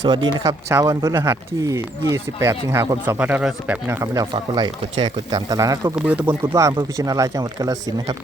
สวัสดีนะครับเช้าวันพฤหัสที่ 28 สิงหาคม 2518นะครับแล้วฝากกดไลค์กดแชร์กดติดตามตลาดนัดโคกระบือตำบลกุดว่าอำเภอพิชินารายจังหวัดกาฬสินธุ์นะครับ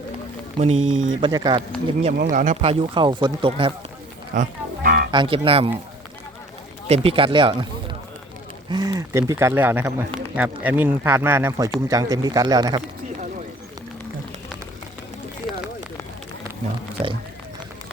มื่อนี้บรรยากาศเงียบๆเงาๆนะครับพายุเข้าฝนตกนะครับเอาอ่างเก็บน้ำเต็มพิกัดแล้วนะเต็มพิกัดแล้วนะครับครับแอดมินพาดมากนะหอยจุ่มจังเต็มพิกัดแล้วนะครับเนาใส่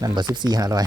นั่นบ่สิบสี่ห้าร้อย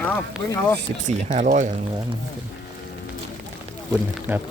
เอาเบิ่งเอาสิบสี่ห้าร้อยอย่างเงี้ยคุณนะครับ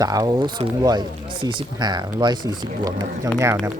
สาวสูงร้อยสี่สิบห้าร้อยสี่สิบบวกครับยาวๆนะครับ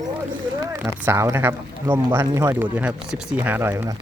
นับสาวนะครับนมบ้านมีห้อยดูดอยู่นะครับสิบสี่ห้าร้อยนะ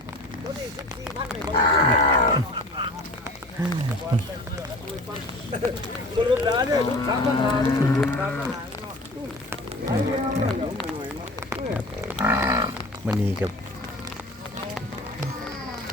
มันนี่กับ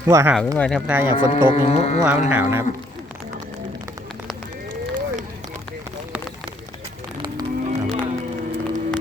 งัวหาวยังไงนะครับถ้าอย่างฝนตกนี่งัวงัวมันหาวนะครับ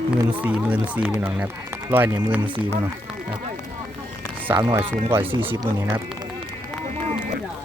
หมื่นสี่หมื่นสี่พี่น้องนะครับร้อยเนี่ยหมื่นสี่พี่น้องนะครับสาวหน่อยสูงกว่าสี่สิบมือนี่นะครับ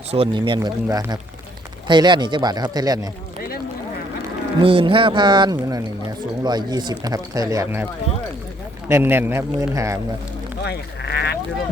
โซนนี้เมียนเหมือนกันนะครับ ไทยแลนด์นี่จักบาทนะครับไทยแลนด์เนี่ยหมื่นห้าพันอยู่นั่นนี่เนี่ยสูงร้อยยี่สิบนะครับไทยแลนด์นะครับแน่นๆนะครับหมื่นห้านะต้อยขาดอยู่ลง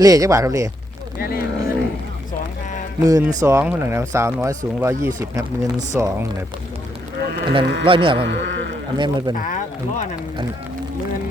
เล่จักบาทครับเล่แม่เลยมือสองครับหมื่นสองคนหนึ่งนะครับสาวน้อยสูงร้อยยี่สิบครับหมื่นสองนะครับอันนั้นร้อยเนื้อมันอันนี้มันเป็นขาล้อนั่นอันมือน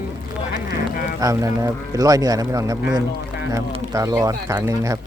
พันหาครับอันนั้นนะครับเป็นร้อยเนื้อนะพี่น้องนะครับหมื่นนะครับตาลอดขางหนึ่งนะครับ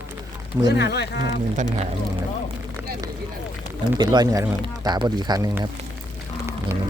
หมื่นหมื่นพันหาหนึ่งนะครับอันนั้นเป็นร้อยเนื้อนะครับตาบอดีขางหนึ่งนะครับนี่มัน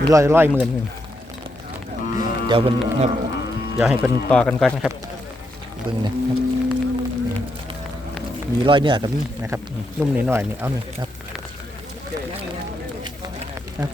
มีร้อยร้อยหมื่นหนึ่งเดี๋ยวเป็นนะครับเดี๋ยวให้เป็นต่อกันก่อนนะครับเบิ้งนะครับมีรอยเนื้อกับมีนะครับอืมนุ่มนิดหน่อยนี่เอาหนึ่งครับครับ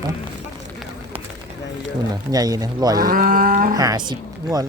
เอานู่นน่ะใหญ่นะลอยหาสิบงวด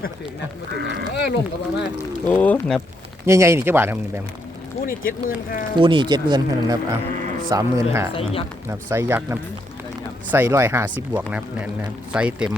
เออลงกับประมาณโอ้นะครับใหญ่ๆนี่เจ้าบาททำนี่แบมคู่นี่เจ็ดหมื่นครับคู่นี่เจ็ดหมื่นนะครับอะสามหมื่นห้าไซส์ยักษ์นะครับไซส์ยักษ์นะครับ ใส่ร้อยห้าสิบบวกนะครับนั่นนะครับไซส์เต็ม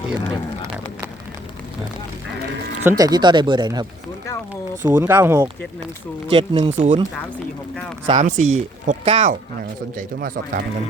เต็มเลยนะครับสนใจที่ต่อได้เบอร์ใดนะครับศูนย์เก้าหกศูนย์เก้าหกเจ็ดหนึ่งศูนย์เจ็ดหนึ่งศูนย์สามสี่หกเก้าสามสี่หกเก้าสนใจโทรมาสอบถามกัน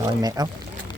น้อยแม่เอ้า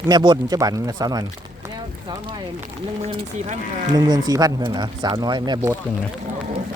แม่บนเจ้าบันสาวน้อยแล้วสาวน้อยหนึ่งหมื่นสี่พันครับหนึ่งหมื่นสี่พันเพื่อนนะสาวน้อยแม่โบดหนึ่งนะ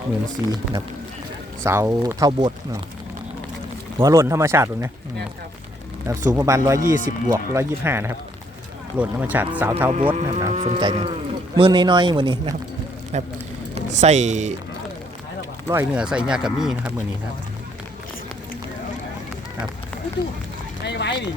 หมื่นสี่นะครับสาวเท่าโบดเนาะหัวหล่นธรรมชาติตรงนี้ครับ นะครับสูงประมาณร้อยยี่สิบบวกร้อยยี่ห้านะครับหล่นธรรมชาติสาวเท่าโบดนะครับนะสนใจหนึ่งหมื่นน้อยๆมือนี้นะครับนะครับ ใส่ร้อยเนื้อใส่ยากับมี่นะครับมือนี้นะครับไม่ไว้ดิ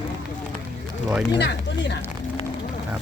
ร้อยนี่เนื้อน่ะตัวนี้น่ะครับ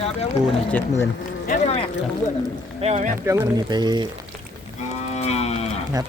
ครับเอาคู่นี่เจ็ดหมื่นแม่ไปเอาแม่ไปเอาแม่เปลี่ยนเงินมันนี่ไปนะครับ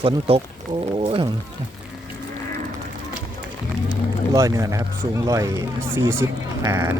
ฝนตก โอ้ย ลอยเนื้อนะครับ สูงลอยสี่สิบอ่าน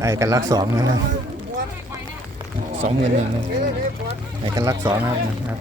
ไอ้กันลักสองนะครับสองหมื่นหนึ่งไอ้กันลักสองนะครับ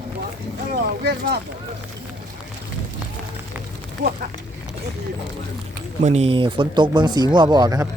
เมื่อนี้ฝนตกเบิงสีงัวบออกนะครับ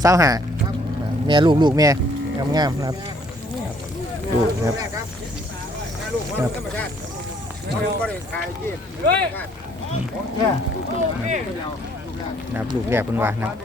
เศร้าหาแม่ลูกลูกแม่งามๆนะครับลูกครับครับ นะครับลูกแรกเป็นว่านะครับ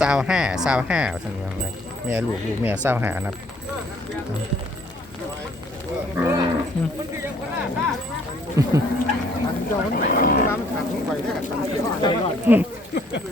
สาวห้าสาวห้าสัญญาณนะครับแม่ลูกลูกแม่สาวห้านะครับ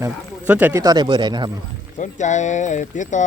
นะครับสนใจติดต่อได้เบอร์ใดนะครับ สนใจติดต่อ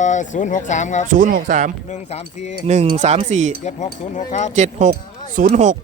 063 ครับศูนย์หกสาม134หนึ่งสามสี่7606 ครับเจ็ดหก ศูนย์หก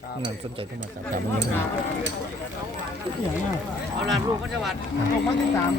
สนใจที่มาสอบถามนนี้เอาลานลูกเขาจะวัดเอามาที่ตาม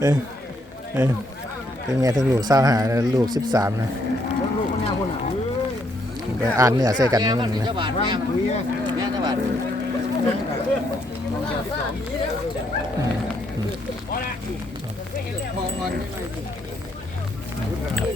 เออเออเป็นไงถึงลูกสาวหานะลูกสิบสามนะอ่านเนื้อใส่กันนี่มันนะ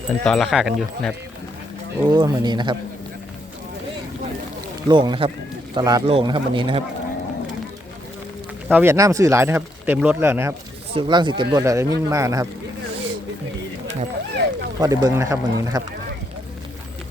เป็นต่อราคากันอยู่นะครับ โอ้มันนี้นะครับ โล่งนะครับ ตลาดโล่งนะครับวันนี้นะครับเราวเวียดนามซื้อหลายนะครับ เต็มรถแล้วนะครับซื้อร่างสิเต็มรถแล้วมินมานะครับนะครับก็ได้เบิ้งนะครับวันนี้นะครับ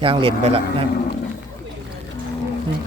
ย่างเหรียญไปละนะครับอืม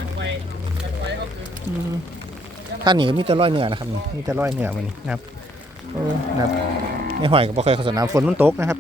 อืมท่านนี่ก็มีแต่ร้อยเหนือนะครับนี่มีแต่ร้อยเหนือวันนี้นะครับโอ้นะครับ ไม่ห่อยกับบ่เคยเข้าสนามฝนมันตกนะครับ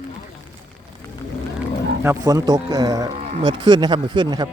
นะครับฝนตกเอ่อเมื่อขึ้นนะครับเมื่อขึ้นนะครับ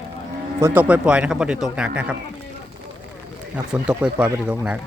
ฝนตกปล่อยๆนะครับบ่ได้ตกหนักนะครับนะครับฝนตกปล่อยๆบ่ได้ตกหนัก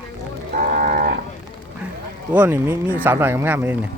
โอ้นี่มีมีสาวหน่อยงามๆเลยเนี่ย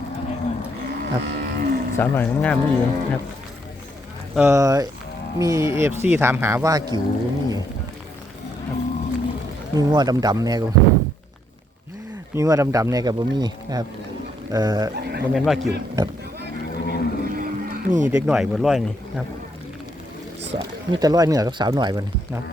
ครับสาวหน่อยงามๆนี่อยู่นะครับเอ่อมีเอฟซีถามหาว่ากิ๋วนี่มีงัวดำๆเนี่ยก็มีงัวดำๆเนี่ยกับบ่มีนะครับ เอ่อบ่แม่นว่ากิ๋วครับนี่เด็กหน่อยหมดร้อยนี่ครับสะมีแต่ร้อยเหนือกับสาวหน่อยบนเนาะ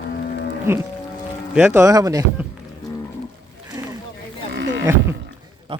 เหลือตัวไหมครับวันนี้เอา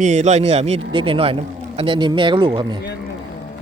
มีร้อยเหนือมีเด็กหน่อยๆนะอันนี้อันนี้แม่กับลูกครับนี่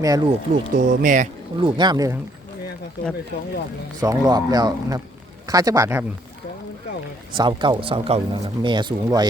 แม่ลูกลูกตัวแม่ลูกงามเลยทั้งแม่ผสมไปสองรอบแล้วสองรอบแล้วนะครับค่าจักบาทนะครับสองมันเก้าครับสาวเก้าสาวเก้าอยู่นะครับแม่สูงร้อย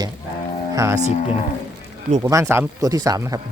ห้าสิบอยู่นะ ลูกประมาณสามตัวที่สามนะครับ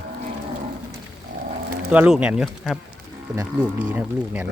ตัวลูกแน่นอยู่นะครับคุณนะลูกดีนะครับ ลูกแน่น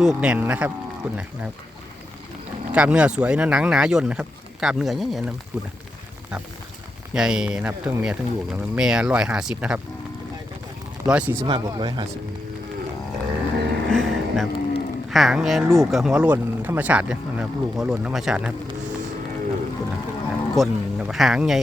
ลูกแน่นนะครับ คุณนะนะครับกล้ามเนื้อสวยนะหนังหนาย่นนะครับกล้ามเนื้อเนี่ยเนี่ยนะคุณนะครับใหญ่นะครับทั้งแม่ทั้งลูกนะแม่ร้อยห้าสิบนะครับร้อยสี่สิบห้าบวกร้อยห้าสิบนะครับหางเนี่ยลูกกับหัวโล้นธรรมชาติเนี่ยนะครับลูกหัวโล้นธรรมชาตินะครับ ก้นนะครับหางใหญ่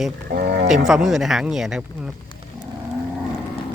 เต็มฝ่ามือในะหางแง่นะครับ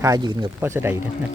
ทายืนกับพ่อเสด็จนะครับ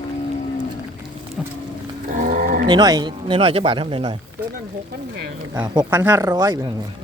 น้อยๆน้อยๆจะบาทครับน้อยตัวนั้นหกพันห้าครับๆอ่าหกพันห้าร้อย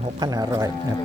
หกพันห้าร้อยนะครับ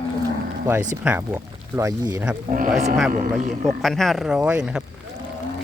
ร้อยสิบห้าบวกร้อยยี่นะครับร้อยสิบห้าบวกร้อยยี่หกพันห้าร้อยนะครับ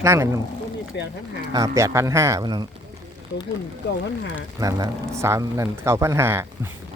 นั่งนั่นตัวนี้แปดพันห้าอ่าแปดพันห้าพันนั้น ตัวหุ่นเก้าพันห้านั่นนะสามนั่นเก้าพันห้า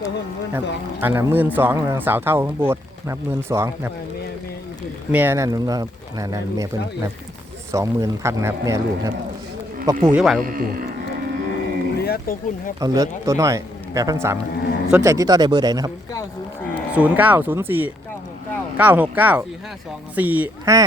ตัวหุ่นเงินครับสองอันนั้นหมื่นสองสาวเท่าโบสถ์นะครับหมื่นสองนะครับแม่แม่อีหุ่นแม่นั่นนะครับนั่นนั่นแม่เป็นนะครับสองหมื่นพันนะครับแม่ลูกนะครับปักปูจะบาทปักปูเหลือตัวหุ่นครับเอาเหลือตัวน้อยแปดพันสามสนใจที่ต่อได้เบอร์ใดนะครับศูนย์เก้าศูนย์สี่ศูนย์เก้าศูนย์สี่เก้าหกเก้าเก้าหกเก้าสี่ห้าสองครับสี่ห้า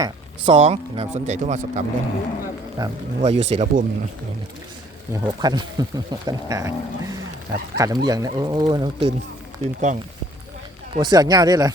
สองนะครับสนใจโทุกมาสอบถามด้วยครับว่าอยู่เสรภูมิ มีหกพันหกพันหาครับขาดน้ำเลี้ยงนี่ยโอ้โอ้น้ำตื่นตื่นกล้องโอ้เสือกเงาด้วยเหรอ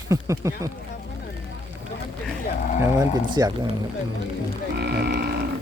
นะมันเป็นเสือก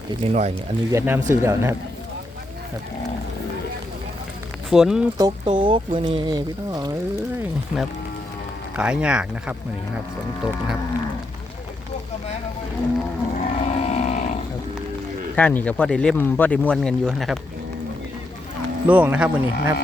อีกนิดหน่อย อันนี้เวียดนามซื้อแล้วนะครับฝนตกตกวันนี้พี่น้องเอ้ยนะครับขายยากนะครับวันนี้นะครับฝนตกนะครับท่านนี่ก็พอได้เล่มพอได้ม้วนกันอยู่นะครับ โล่งนะครับวันนี้นะครับ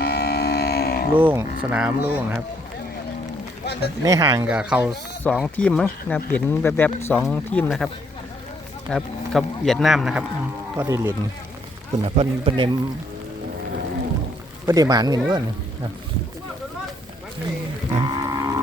โล่งสนามโล่งนะครับในห่างกับเขาสองทีมมั้งนะเห็นแบบๆสองทีมนะครับนะครับกับเวียดนามนะครับก็ได้เล่นคุณนะเพิ่นเพิ่นเล่นเพิ่นได้หมานกันด้วยนะครับ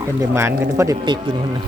เป็นเดมานกันเพราะเดปิกอยู่นู่นนะ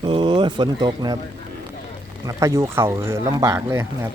โอ้ฝนตกนะครับพายุเข่าลำบากเลยนะครับ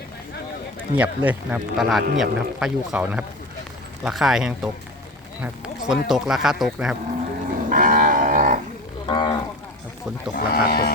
เงียบเลยนะครับ ตลาดเงียบนะครับพายุเขานะครับ ราคาแห้งตกนะครับฝนตกราคาตกนะครับฝนตกราคาตก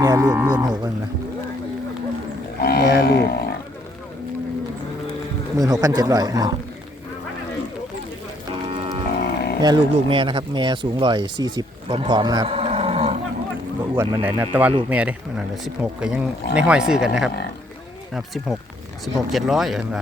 แม่ลูกมื่นหกพันนะแม่ลูกหมื่นหกพันเจ็ดร้อยนะแม่ลูกลูกแม่นะครับ แม่สูงร้อยสี่สิบพร้อมๆนะครับบ่อ้วนมันไหนนะแต่ว่าลูกแม่เด้มันนั่นสิบหกก็ยังในห้อยซื้อกันนะครับนะครับสิบหกสิบหกเจ็ดร้อยเห็นไหม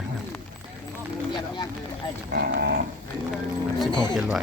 สิบหกเจ็ดร้อย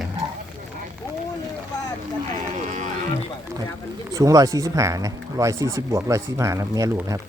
สูงร้อยสี่สิบห้านะร้อยสี่สิบบวกร้อยสี่สิบห้านะแม่ลูกนะครับ